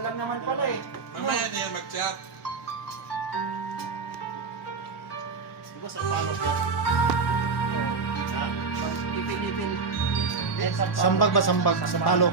alam naman pala eh. Mamaya niya mag-chat. Diba sa paano ko? Oh, Ipil-ipil. Sambag ba sambag? Sambalo.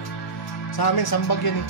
Sa amin sambag yun eh.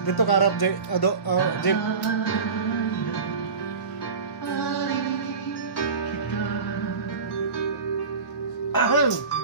Dito ka harap, Jeep. Uh, uh, Jeep. Ahem.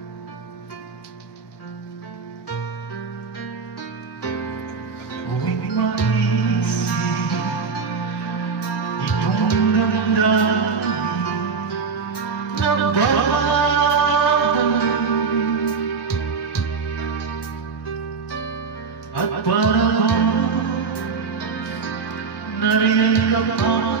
Hanggang on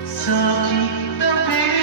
the kita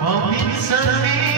Walking Sunday.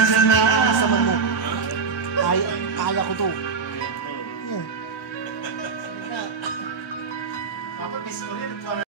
Sinasaman mo. Kaya, kaya ko to. Yan. Papapisko rin.